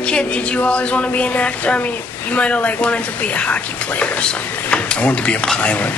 a kid, did you always want to be an actor? I mean, you might have like wanted to be a hockey player or something. I wanted to be a pilot.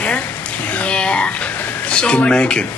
Yeah. Yeah. So Didn't like, make it.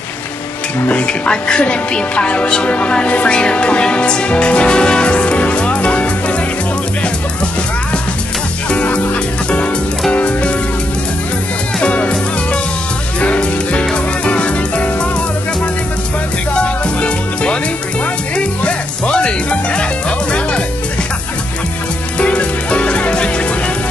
Didn't make it. I couldn't be a pilot. I'm afraid of planes.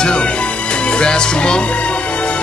Too. Basketball?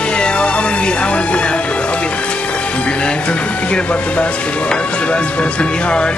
Yeah, I'm gonna be. I want to be an actor. I'll be an actor. You'd be an actor? Forget about the basketball. Because the basketball's gonna be hard.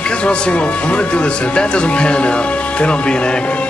You guys are all saying, well, I'm gonna do this. If that doesn't pan out, then I'll be an actor.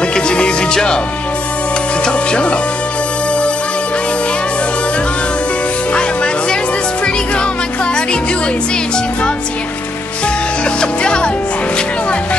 Think it's an easy job. It's a tough job. There's this pretty girl in my class. How do you do it? And she loves you. she does.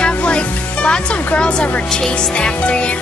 Have like lots of girls ever chased after you,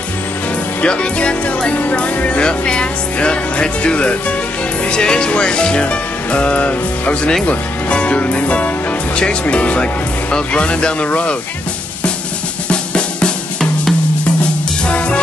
Yep. and you have to like run really Yeah. fast. Yeah, I had to do that. You serious? Where? Yeah. Uh, I was in England. I was doing it in England. They chased me. It was like I was running down the road.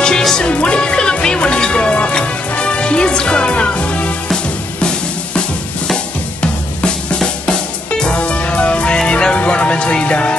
Jason, what are you gonna be when you grow up? He's grown up. Oh man, you're never growing up until you die.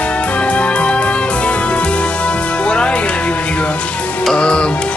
What are you gonna be when you grow up? Um, I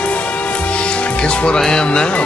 guess what I am now.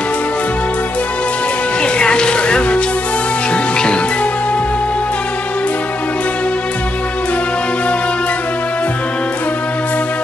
You can't act forever. Sure you can.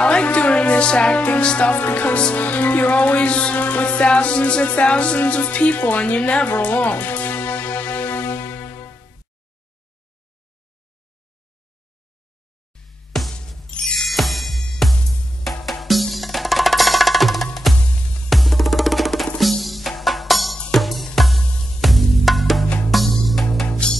I like doing this acting stuff because you're always with thousands and thousands of people and you're never alone.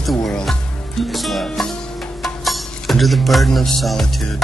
Of the world is love. Under the burden of solitude,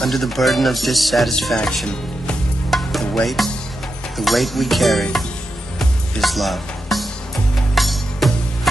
under the burden of dissatisfaction, the weight, the weight we carry is love.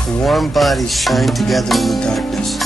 The warm bodies shine together in the darkness.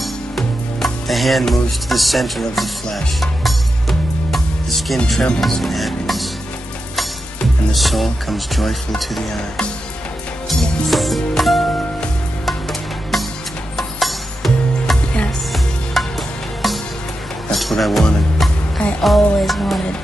The hand moves to the center of the flesh. The skin trembles in happiness. And the soul comes joyful to the eye. Yes, I wanted. I always wanted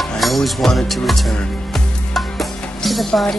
I always wanted to return. to the body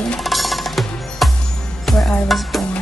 where I was born.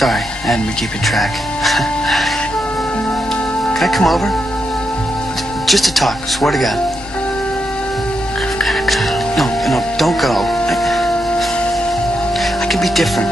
Sorry, and we keep in track. Can I come over? Just to talk, swear to God. I've gotta go. No, no, don't go. I, I can be different.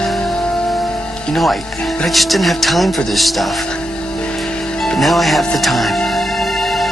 You know, I, but I just didn't have time for this stuff. But now I have the time.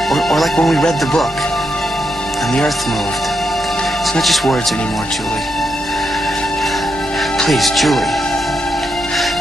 Or, or like when we read the book, and the earth moved. It's not just words anymore, Julie. Please, Julie,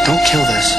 don't kill this.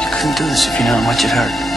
You couldn't do this if you know how much it hurt.